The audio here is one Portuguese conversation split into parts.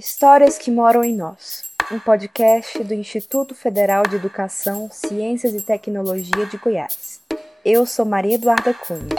Histórias que moram em nós. Um podcast do Instituto Federal de Educação, Ciências e Tecnologia de Goiás. Eu sou Maria Eduarda Cunha.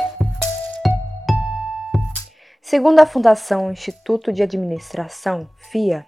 Segundo a Fundação Instituto de Administração, FIA,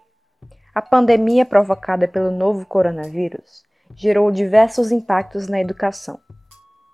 a pandemia provocada pelo novo coronavírus gerou diversos impactos na educação,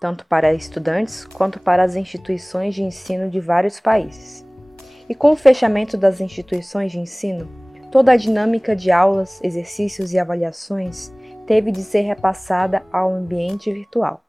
tanto para estudantes quanto para as instituições de ensino de vários países. E com o fechamento das instituições de ensino, toda a dinâmica de aulas, exercícios e avaliações teve de ser repassada ao ambiente virtual.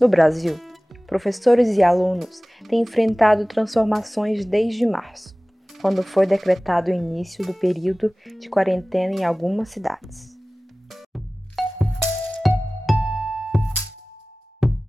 No Brasil, professores e alunos têm enfrentado transformações desde março, quando foi decretado o início do período de quarentena em algumas cidades.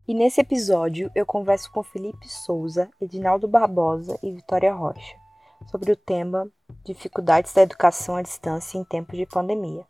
E nesse episódio eu converso com Felipe Souza, Edinaldo Barbosa e Vitória Rocha sobre o tema Dificuldades da Educação à Distância em Tempos de Pandemia.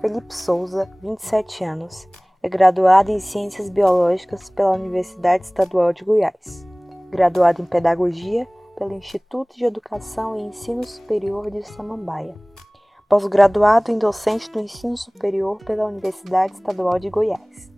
Felipe Souza, 27 anos, é graduado em Ciências Biológicas pela Universidade Estadual de Goiás, graduado em Pedagogia pelo Instituto de Educação e Ensino Superior de Samambaia, pós-graduado em Docente do Ensino Superior pela Universidade Estadual de Goiás.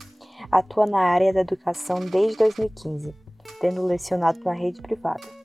Atua na área da educação desde 2015, tendo lecionado na rede privada.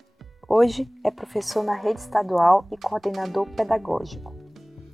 Hoje é professor na rede estadual e coordenador pedagógico.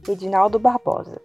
Edinaldo Barbosa.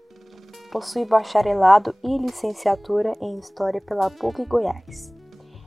Possui bacharelado e licenciatura em História pela PUC Goiás.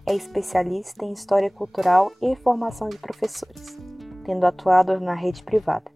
É especialista em História Cultural e Formação de Professores, tendo atuado na rede privada.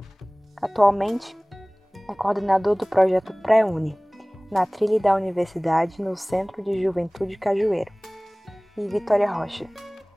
Atualmente, é coordenador do projeto Pré-Uni, na trilha da Universidade no Centro de Juventude Cajueiro. E Vitória Rocha.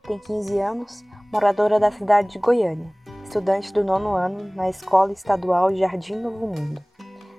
Tem 15 anos, moradora da cidade de Goiânia, estudante do nono ano na Escola Estadual Jardim Novo Mundo.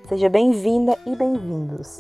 Seja bem-vinda e bem-vindos.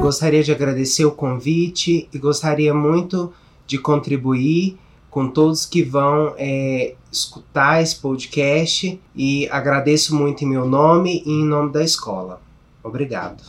Gostaria de agradecer o convite e gostaria muito de contribuir com todos que vão é, escutar esse podcast e agradeço muito em meu nome e em nome da escola. Obrigado.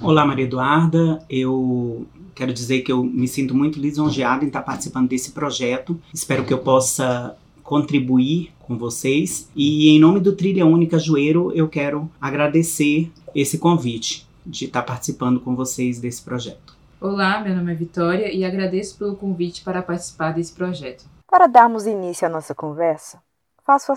Olá, Maria Eduarda. Eu quero dizer que eu me sinto muito lisonjeada em estar participando desse projeto. Espero que eu possa contribuir com vocês. E em nome do Trilha Única Joeiro, eu quero agradecer esse convite de estar participando com vocês desse projeto. Olá, meu nome é Vitória e agradeço pelo convite para participar desse projeto. Para darmos início à nossa conversa, faço a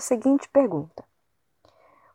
seguinte pergunta: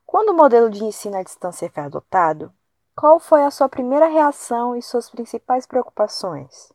Quando o modelo de ensino à distância foi adotado, qual foi a sua primeira reação e suas principais preocupações?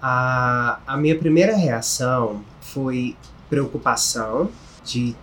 A, a minha primeira reação foi preocupação de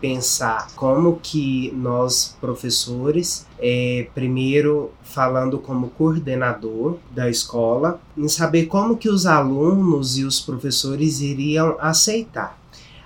pensar como que nós professores, é, primeiro falando como coordenador da escola, em saber como que os alunos e os professores iriam aceitar.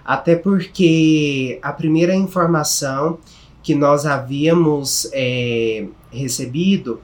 Até porque a primeira informação que nós havíamos é, recebido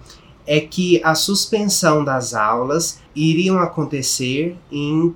é que a suspensão das aulas iriam acontecer em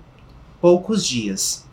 poucos dias.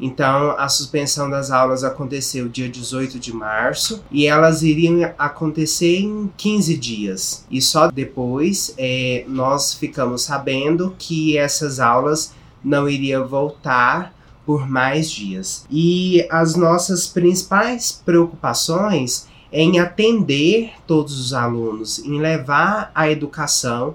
Então, a suspensão das aulas aconteceu dia 18 de março e elas iriam acontecer em 15 dias. E só depois é, nós ficamos sabendo que essas aulas não iriam voltar por mais dias. E as nossas principais preocupações é em atender todos os alunos, em levar a educação,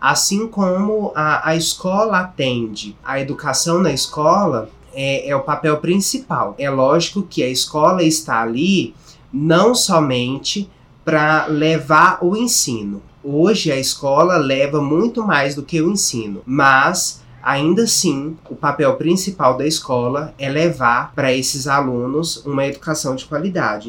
assim como a, a escola atende. A educação na escola é, é o papel principal. É lógico que a escola está ali não somente para levar o ensino. Hoje a escola leva muito mais do que o ensino, mas Ainda assim, o papel principal da escola é levar para esses alunos uma educação de qualidade.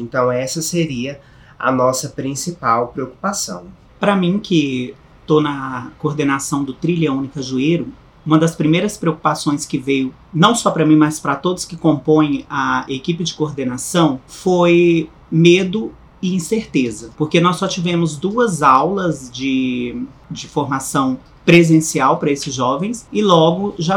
Então, essa seria a nossa principal preocupação. Para mim, que estou na coordenação do Trilha Única Joeiro, uma das primeiras preocupações que veio, não só para mim, mas para todos que compõem a equipe de coordenação, foi medo e incerteza, porque nós só tivemos duas aulas de, de formação presencial para esses jovens e logo já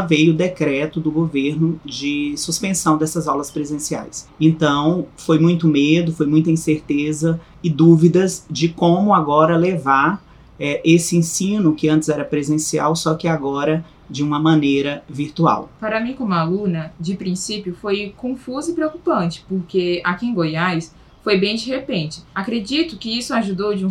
veio o decreto do governo de suspensão dessas aulas presenciais. Então, foi muito medo, foi muita incerteza e dúvidas de como agora levar é, esse ensino que antes era presencial, só que agora de uma maneira virtual. Para mim, como aluna, de princípio foi confuso e preocupante, porque aqui em Goiás foi bem de repente. Acredito que isso ajudou, de um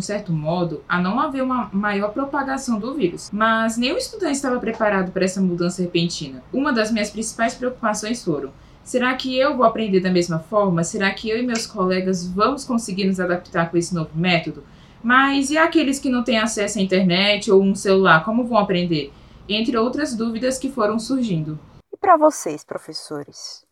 certo modo, a não haver uma maior propagação do vírus, mas nenhum estudante estava preparado para essa mudança repentina. Uma das minhas principais preocupações foram Será que eu vou aprender da mesma forma? Será que eu e meus colegas vamos conseguir nos adaptar com esse novo método? Mas e aqueles que não têm acesso à internet ou um celular, como vão aprender? Entre outras dúvidas que foram surgindo. E para vocês, professores?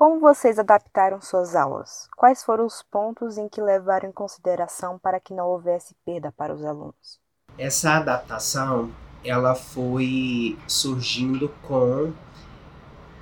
Como vocês adaptaram suas aulas? Quais foram os pontos em que levaram em consideração para que não houvesse perda para os alunos? Essa adaptação, ela foi surgindo com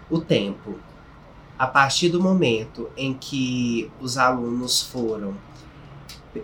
o tempo a partir do momento em que os alunos foram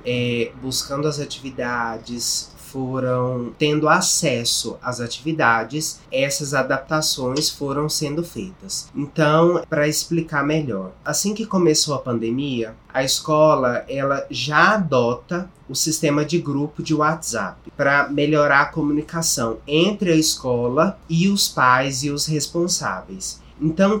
é, buscando as atividades, foram tendo acesso às atividades, essas adaptações foram sendo feitas. Então, para explicar melhor, assim que começou a pandemia, a escola ela já adota o sistema de grupo de WhatsApp para melhorar a comunicação entre a escola e os pais e os responsáveis. Então,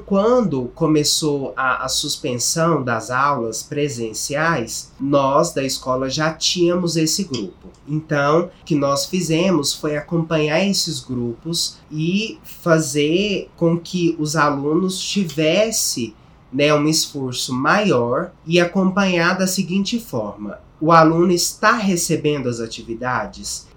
quando começou a, a, suspensão das aulas presenciais, nós da escola já tínhamos esse grupo. Então, o que nós fizemos foi acompanhar esses grupos e fazer com que os alunos tivessem né, um esforço maior e acompanhar da seguinte forma: o aluno está recebendo as atividades,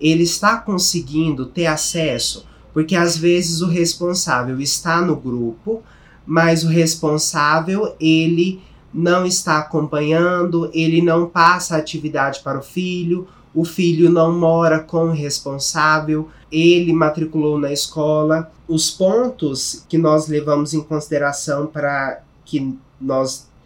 ele está conseguindo ter acesso porque às vezes o responsável está no grupo, mas o responsável ele não está acompanhando, ele não passa a atividade para o filho, o filho não mora com o responsável, ele matriculou na escola. Os pontos que nós levamos em consideração para que nós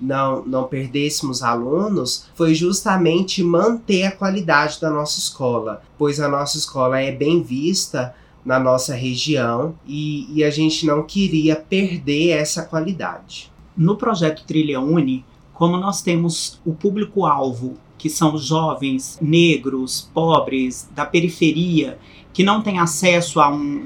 não, não perdêssemos alunos foi justamente manter a qualidade da nossa escola, pois a nossa escola é bem vista na nossa região e, e a gente não queria perder essa qualidade. No projeto Trilha Uni, como nós temos o público-alvo, que são jovens negros, pobres, da periferia, que não têm acesso a um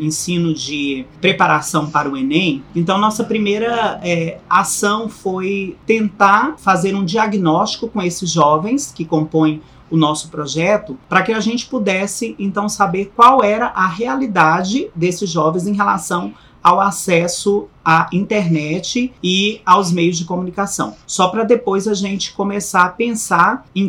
ensino de preparação para o Enem, então nossa primeira é, ação foi tentar fazer um diagnóstico com esses jovens que compõem o nosso projeto, para que a gente pudesse então saber qual era a realidade desses jovens em relação ao acesso à internet e aos meios de comunicação. Só para depois a gente começar a pensar em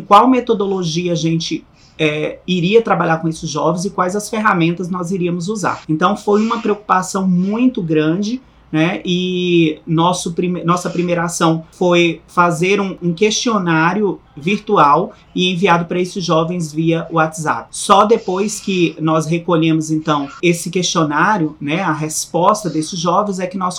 qual metodologia a gente é, iria trabalhar com esses jovens e quais as ferramentas nós iríamos usar. Então foi uma preocupação muito grande né? E nosso prime nossa primeira ação foi fazer um, um questionário virtual e enviado para esses jovens via WhatsApp. Só depois que nós recolhemos então esse questionário, né, a resposta desses jovens é que nós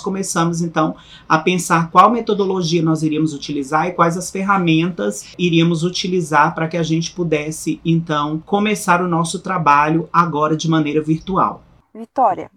começamos então a pensar qual metodologia nós iríamos utilizar e quais as ferramentas iríamos utilizar para que a gente pudesse então começar o nosso trabalho agora de maneira virtual. Vitória,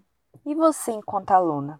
e você enquanto aluna?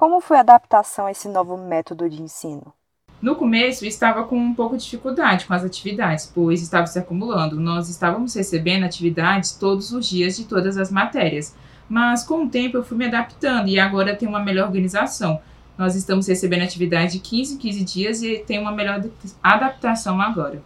Como foi a adaptação a esse novo método de ensino? No começo, estava com um pouco de dificuldade com as atividades, pois estava se acumulando. Nós estávamos recebendo atividades todos os dias de todas as matérias. Mas com o tempo eu fui me adaptando e agora tem uma melhor organização. Nós estamos recebendo atividade de 15 em 15 dias e tem uma melhor adaptação agora.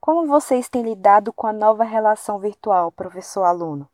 Como vocês têm lidado com a nova relação virtual professor-aluno?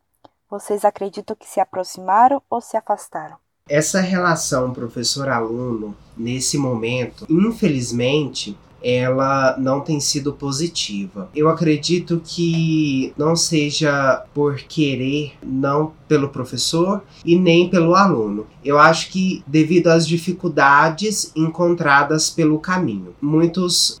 Vocês acreditam que se aproximaram ou se afastaram? Essa relação professor-aluno, nesse momento, infelizmente, ela não tem sido positiva. Eu acredito que não seja por querer, não pelo professor e nem pelo aluno. Eu acho que devido às dificuldades encontradas pelo caminho. Muitos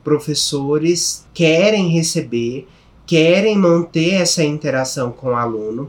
professores querem receber, querem manter essa interação com o aluno,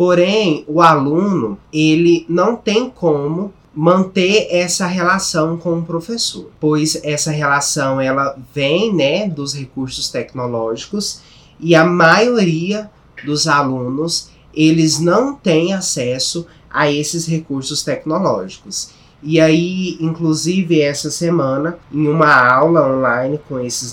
Porém, o aluno, ele não tem como manter essa relação com o professor, pois essa relação ela vem, né, dos recursos tecnológicos e a maioria dos alunos, eles não têm acesso a esses recursos tecnológicos. E aí, inclusive essa semana, em uma aula online com esses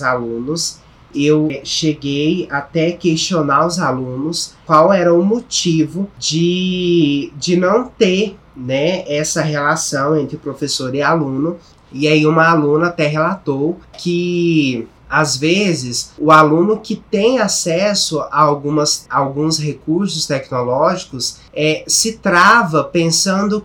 alunos, eu cheguei até questionar os alunos qual era o motivo de, de não ter né, essa relação entre professor e aluno. E aí uma aluna até relatou que às vezes o aluno que tem acesso a algumas, alguns recursos tecnológicos é, se trava pensando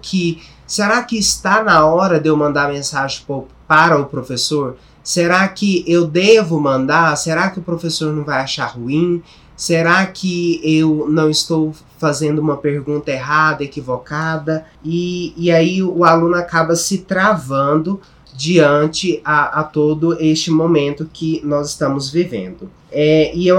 que será que está na hora de eu mandar mensagem para o professor? Será que eu devo mandar? Será que o professor não vai achar ruim? Será que eu não estou fazendo uma pergunta errada, equivocada? E, e aí o aluno acaba se travando diante a, a todo este momento que nós estamos vivendo. É, e eu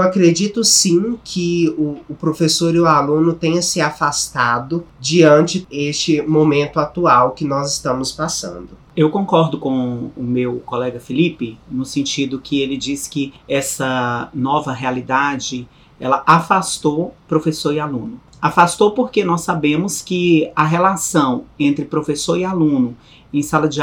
acredito sim que o, o, professor e o aluno tenham se afastado diante este momento atual que nós estamos passando. Eu concordo com o meu colega Felipe no sentido que ele diz que essa nova realidade ela afastou professor e aluno. Afastou porque nós sabemos que a relação entre professor e aluno em sala de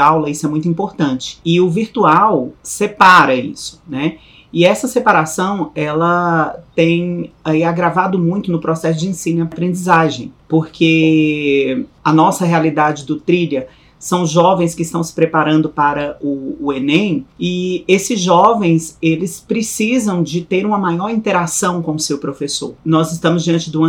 aula, isso é muito importante. E o virtual separa isso, né? E essa separação, ela tem aí, agravado muito no processo de ensino e aprendizagem, porque a nossa realidade do trilha são jovens que estão se preparando para o, o, Enem e esses jovens eles precisam de ter uma maior interação com o seu professor. Nós estamos diante de uma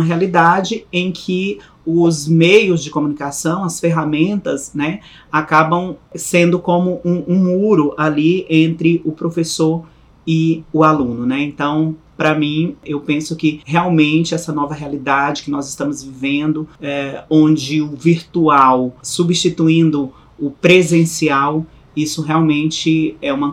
realidade em que os meios de comunicação, as ferramentas, né, acabam sendo como um, um muro ali entre o professor e o aluno, né? Então, para mim, eu penso que realmente essa nova realidade que nós estamos vivendo, é, onde o virtual substituindo o presencial, isso realmente é uma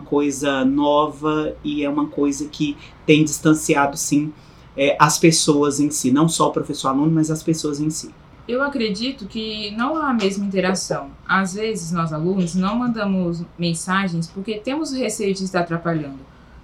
coisa nova e é uma coisa que tem distanciado, sim, é, as pessoas em si, não só o professor-aluno, mas as pessoas em si. Eu acredito que não há a mesma interação. Às vezes, nós alunos não mandamos mensagens porque temos receio de estar atrapalhando.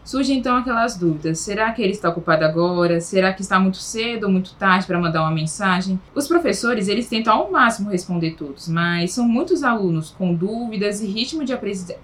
Surgem então aquelas dúvidas: será que ele está ocupado agora? Será que está muito cedo ou muito tarde para mandar uma mensagem? Os professores, eles tentam ao máximo responder todos, mas são muitos alunos com dúvidas e ritmo de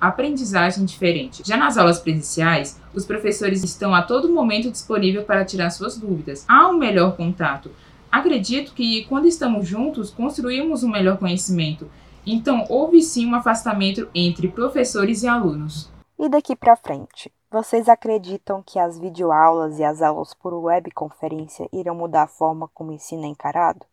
aprendizagem diferente. Já nas aulas presenciais, os professores estão a todo momento disponíveis para tirar suas dúvidas. Há um melhor contato. Acredito que quando estamos juntos, construímos um melhor conhecimento. Então, houve sim um afastamento entre professores e alunos. E daqui para frente? Vocês acreditam que as videoaulas e as aulas por webconferência irão mudar a forma como o ensino é encarado?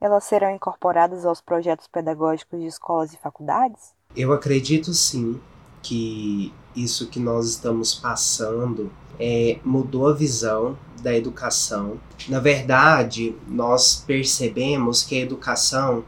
Elas serão incorporadas aos projetos pedagógicos de escolas e faculdades? Eu acredito sim que isso que nós estamos passando é, mudou a visão da educação. Na verdade, nós percebemos que a educação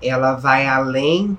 ela vai além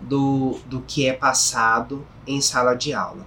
do, do que é passado em sala de aula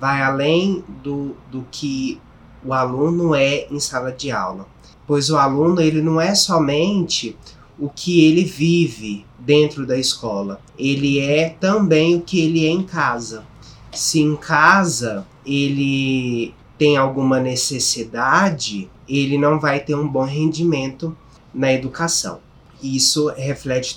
vai além do, do que o aluno é em sala de aula. Pois o aluno ele não é somente o que ele vive dentro da escola, ele é também o que ele é em casa. Se em casa ele tem alguma necessidade, ele não vai ter um bom rendimento na educação. Isso reflete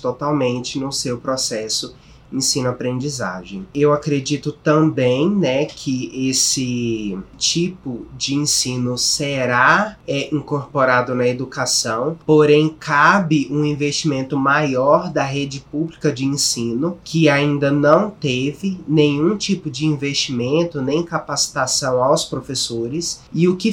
totalmente no seu processo ensino-aprendizagem. Eu acredito também, né, que esse tipo de ensino será é, incorporado na educação, porém cabe um investimento maior da rede pública de ensino, que ainda não teve nenhum tipo de investimento nem capacitação aos professores, e o que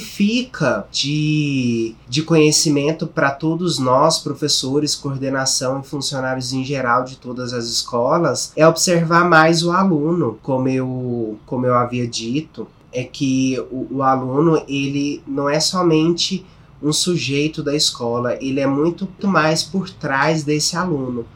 fica de, de conhecimento para todos nós, professores, coordenação e funcionários em geral de todas as escolas, é observar mais o aluno, como eu, como eu havia dito, é que o, o aluno ele não é somente um sujeito da escola, ele é muito mais por trás desse aluno.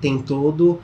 Tem todo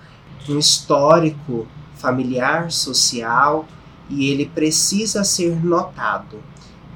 um histórico familiar, social e ele precisa ser notado.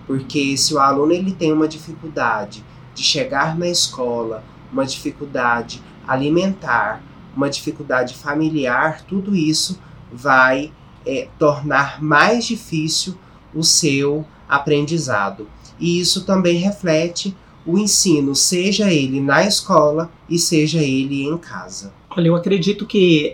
Porque se o aluno ele tem uma dificuldade de chegar na escola, uma dificuldade alimentar, uma dificuldade familiar, tudo isso vai é, tornar mais difícil o seu aprendizado. E isso também reflete o ensino, seja ele na escola e seja ele em casa. Olha, eu acredito que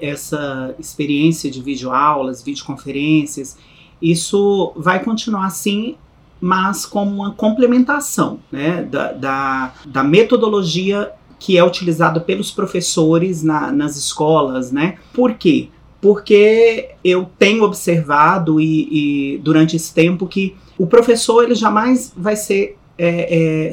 essa experiência de videoaulas, videoconferências, isso vai continuar assim, mas como uma complementação né, da, da, da metodologia que é utilizado pelos professores na, nas escolas, né? Por quê? Porque eu tenho observado e, e durante esse tempo que o professor ele jamais vai ser é, é,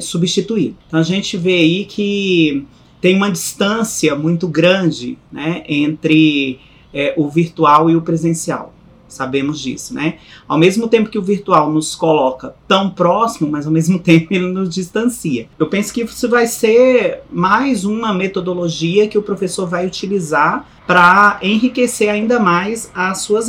substituído. Então a gente vê aí que tem uma distância muito grande né, entre é, o virtual e o presencial. Sabemos disso, né? Ao mesmo tempo que o virtual nos coloca tão próximo, mas ao mesmo tempo ele nos distancia. Eu penso que isso vai ser mais uma metodologia que o professor vai utilizar para enriquecer ainda mais as suas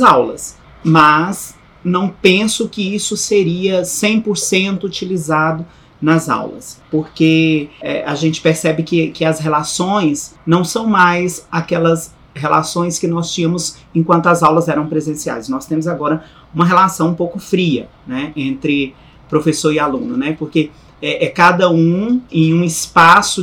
aulas. Mas não penso que isso seria 100% utilizado nas aulas, porque é, a gente percebe que, que as relações não são mais aquelas relações que nós tínhamos enquanto as aulas eram presenciais. Nós temos agora uma relação um pouco fria, né, entre professor e aluno, né, porque é, é cada um em um espaço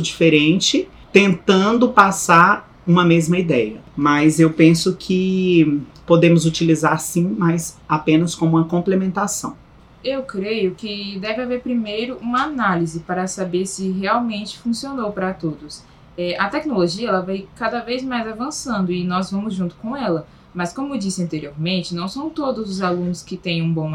diferente tentando passar uma mesma ideia. Mas eu penso que podemos utilizar sim, mas apenas como uma complementação. Eu creio que deve haver primeiro uma análise para saber se realmente funcionou para todos é, a tecnologia ela vai cada vez mais avançando e nós vamos junto com ela. Mas como eu disse anteriormente, não são todos os alunos que têm um bom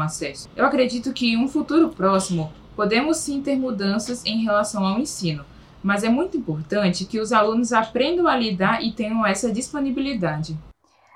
acesso. Eu acredito que em um futuro próximo podemos sim ter mudanças em relação ao ensino, mas é muito importante que os alunos aprendam a lidar e tenham essa disponibilidade.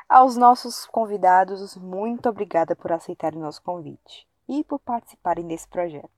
Aos nossos convidados, muito obrigada por aceitarem o nosso convite e por participarem desse projeto.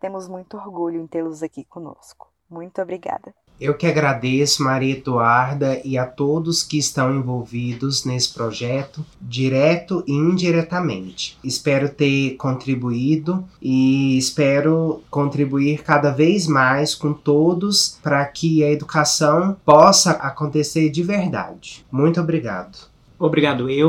Temos muito orgulho em tê-los aqui conosco. Muito obrigada. Eu que agradeço, Maria Eduarda, e a todos que estão envolvidos nesse projeto, direto e indiretamente. Espero ter contribuído e espero contribuir cada vez mais com todos para que a educação possa acontecer de verdade. Muito obrigado. Obrigado eu,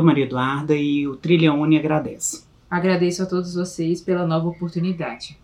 Maria Eduarda, e o Trilhone agradece. Agradeço a todos vocês pela nova oportunidade.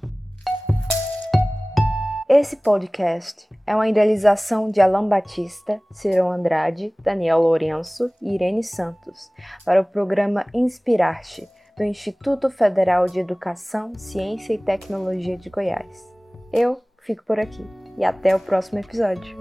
Esse podcast é uma idealização de Alain Batista, Cirão Andrade, Daniel Lourenço e Irene Santos para o programa Inspirarte do Instituto Federal de Educação, Ciência e Tecnologia de Goiás. Eu fico por aqui e até o próximo episódio.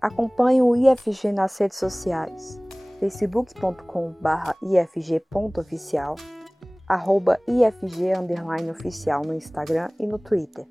Acompanhe o IFG nas redes sociais facebook.com/ifg.oficial arroba IFG oficial no Instagram e no Twitter.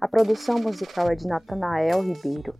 A produção musical é de Natanael Ribeiro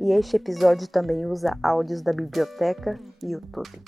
e este episódio também usa áudios da biblioteca e YouTube.